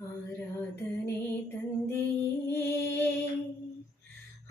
ആരാധനെ തന്തിയേ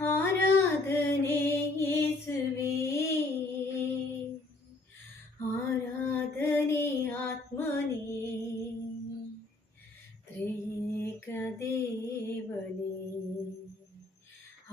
ആരാധനെ യേസുവേ ആരാധനെ ആത്മനേ ത്രിയേകദേവനേ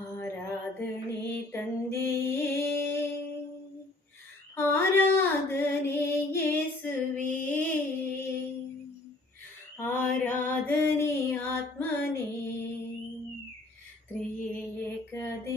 ആരാധനെ തന്തിയേ ത്രിയേകദേവനേ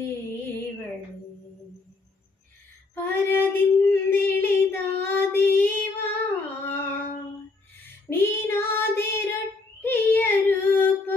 പരതിന്ദിളിതാ ದೇವಾ ನೀನಾದಿರೊಟ್ಟಿಯ ರೂಪ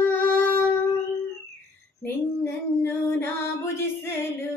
ನಿನ್ನನ್ನು ನಾ ಭುಜಿಸಲು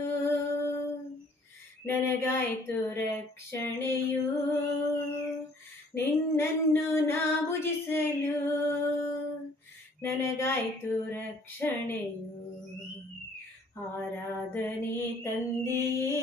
ನನಗಾಯಿತು ರಕ್ಷಣೆಯು ನಿನ್ನನ್ನು ನಾ ಭುಜಿಸಲು ನನಗಾಯಿತು ರಕ್ಷಣೆಯು ಆರಾಧನೆ ತಂದೆಯೇ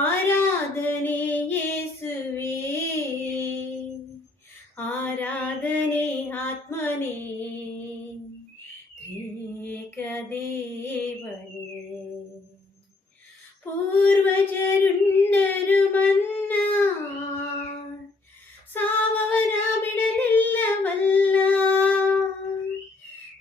ಆರಾಧನೆ ಯೇಸುವೆ ಆರಾಧನೆ ಆತ್ಮನೇ ತ್ರೀಕ ದೇವನೇ ಪೂರ್ವಜರುಣ್ಣ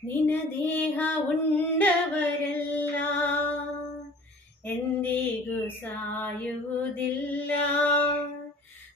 ನಿನ ದೇಹ ಉಂಡವರೆಲ್ಲ ಎಂದಿಗೂ ಸಾಯುವುದಿಲ್ಲ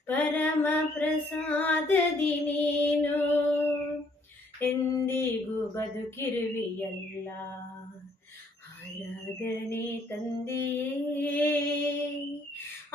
ಪರಮ ಪ್ರಸಾದದಿ ನೀನು ಎಂದಿಗೂ ಬದುಕಿರುವಿಯಲ್ಲ ಆರಾಧನೆ ತಂದೆಯೇ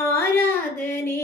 ಆರಾಧನೆ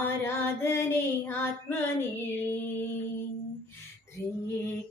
ആരാധനേ ആത്മനേ. ത്രിയേകദേവനേ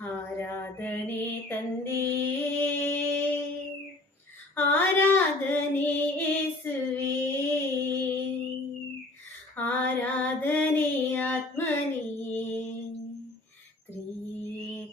ആരാധനേ തന്നേ. ആരാധനേ യേസുവേ ആരാധനേ ആത്മനേ. ത്രിയേ